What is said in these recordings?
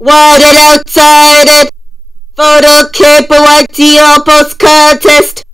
Wanted outside it. Photo cape ideal post contest.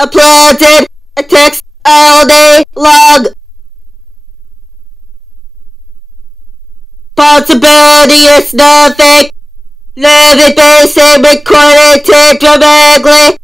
Applauded. A text all day long. Possibility is nothing. Live it basic, record it dramatically.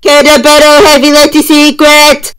Get a better heavy lifting secret.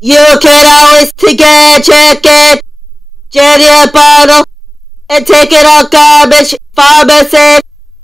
You can always a check it, jelly a bottle, and take it out garbage, pharmacy,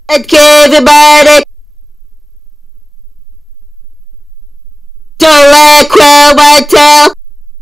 and give let quit my tail.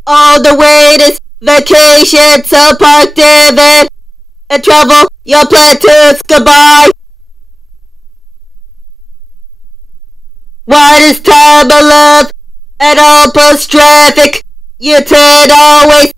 All the is vacation, so park David, and travel your platoons goodbye. What is time of love? and all post traffic. You turn always.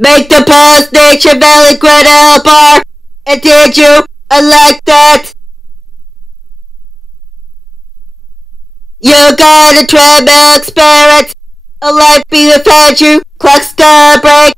Make the post Nature Valley Grinnell Bar. And did you? Like that. You got a treadmill experience. A life be without you. Clock star break.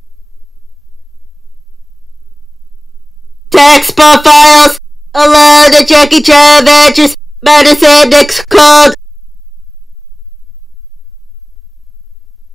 Text profiles. A load of Jackie Chan adventures. Medicine next called.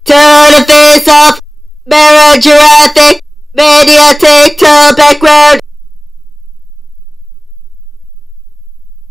Turn the face off. Mirror Jurassic. Mediatek to background.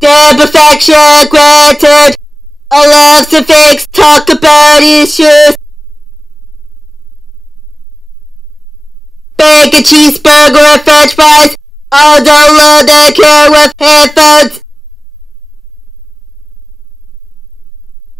Their perfection granted. Love to fix, talk about issues. Bake a cheeseburger and french fries. I'll download the care with headphones.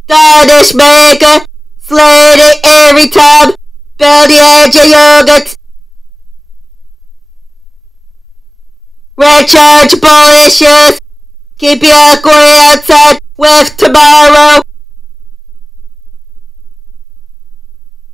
Danish maker, slayed it every time, of yogurt. Rechargeable issues, keep your going outside with tomorrow.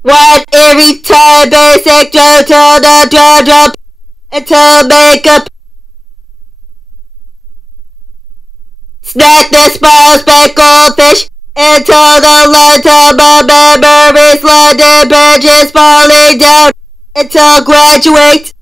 What every time basic drop to the drop drop until makeup. Snack the small speckled fish into the light of memories, London bridges falling down until graduate.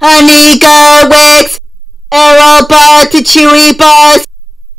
Honey go wicks, arrow bar to chewy bars.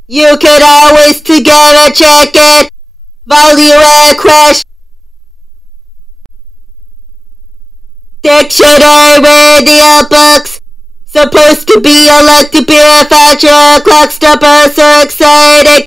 You can always together check it. Value and crash. Dictionary radio books. Supposed to be elected fetcher, clock stopper, so excited.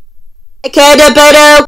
I can't better.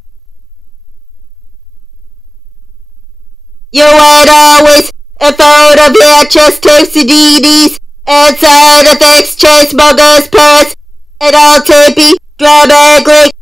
You would always a photo of your chest tapes to DDs and side effects, chase smugglers, purse, and all tapey, dramatically.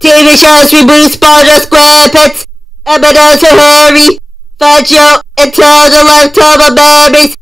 TV shows reboot Sparta Square Pits, Eminence Harry, Fudge until the lifetime of memories.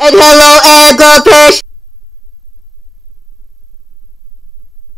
And hello, anglerfish.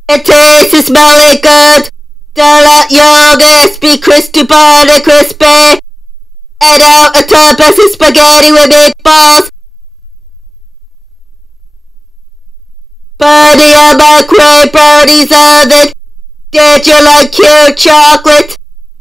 It tastes smelly good. Delight yogurt, be crispy butter crispy. And out a tapas of spaghetti with meatballs. Birdie on my crave, birdie's oven. Did you like cute chocolate?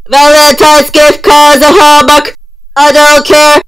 Valentine's gift cards a hallmark. I don't care.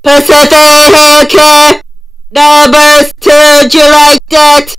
Pacific haircare. Numbers two, like that?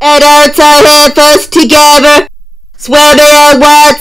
And outside headphones together. Swimming at once.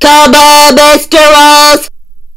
Come on, Mr. Rolls.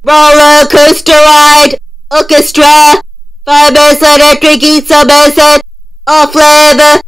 Roller coaster ride. Orchestra. Five minutes later, drinking some medicine. All flavor.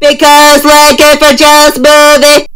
Because like it for just movie,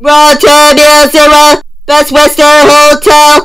Rotterdam Zero, Best Western Hotel,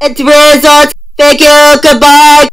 and Resorts, thank you, goodbye.